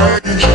Daddy